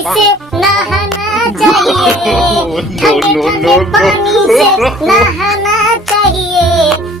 से नहाना चाहिए ठंडे ठंडे पानी से नहाना चाहिए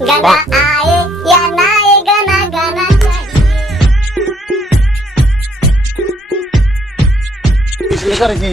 गाना आए या ना आए गाना गाना चाहिए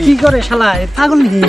কি করে শালা এ পাগল নাকি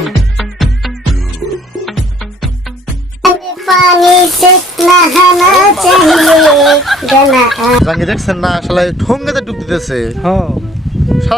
ठंडे पानी से नहाना चाहिए गाना आए জাঙ্গি দেখছেন না শালা ঠোঙ্গাতে ডুব দিতেছে হ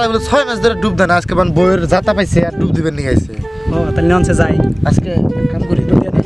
বলে ছয় মাস ধরে ডুব দেয় না। আজকে বান বইয়ের জাতা পাইছে আর ডুব দিবেন নিয়ে গেছে ও তাহলে ননসে যাই। আজকে কাম করি। ডুব দিয়ে হ্যাঁ,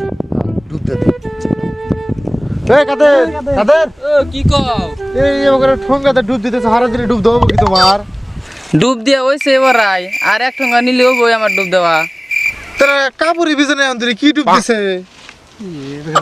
ডুব দিয়ে এই কাদের? কাদের? কি কও? এই ওখানে ঠোঙ্গাতে ডুব দিতেছে হারা দিলে ডুব দেবো কি তোমার? ডুব দিয়া হইছে এবার আই। আর এক ঠোঙ্গা নিলেও বই আমার ডুব দেওয়া। তারা কাপড়ি ভিজে নেই অন্তরে কি ডুব দিছে?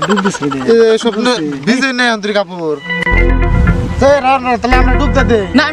ডুব দিছে স্বপ্ন ভিজে অন্তরে কাপড়। না তাহলে আমরা ডুব দিয়ে দেই না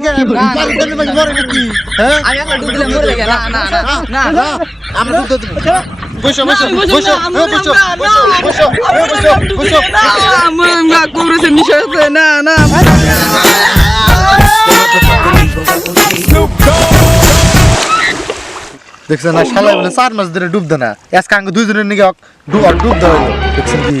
দেখছেন না শালা বলে চার মাস ধরে ডুব দে না আজকে আঙ্গ দুইজনের নিকে ডুব দেওয়া হলো দেখছেন কি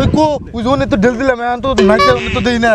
ওই কো ওই জন্য তো ঢেল দিলাম এখন তো নাইতে আমি তো দেই না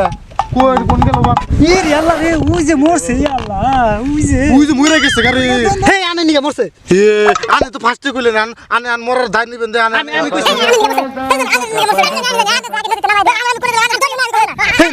কো আর কোন গেল বা ই আল্লাহ রে উই যে মরছে আল্লাহ উই যে ওই যে মরে গেছে গারে হে আনে নিকে মরছে এ আনে তো ফার্স্টে কইলেন আন আনে আন মরার দায় নিবেন দে আনে আমি কইছি হে না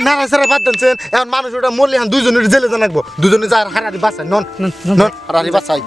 না স্যার বাদ দেন সেন। এখন মানুষ ওটা মরলে এখন দুইজনের জেলে জানাকবো দুজনে যার হারারি বাঁচাই নন নন হারারি বাঁচাই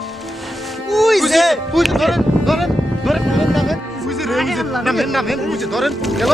ওই যে ওই যে ধরেন ধরেন ধরেন নামেন নামেন ওই যে রে ওই যে নামেন নামেন ওই যে ধরেন গেল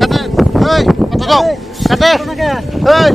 কাদের এই কথা দাও এই।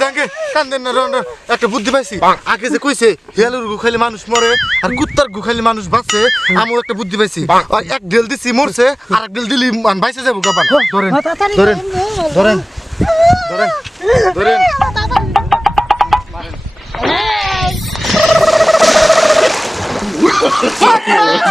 জাঙ্গে কান্দেন না রন রন। একটা বুদ্ধি পাইছি। আগে যে কইছে হিয়ালের গু মানুষ মরে আর কুত্তার মানুষ বাঁচে আমিও একটা বুদ্ধি পাইছি। আর এক ঢেল দিছি মরছে আর এক ঢেল দিলি মান বাইসে যাব গাবান ধরেন ধরেন ধরেন ধরেন ধরেন।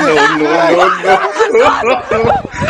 不不不不不。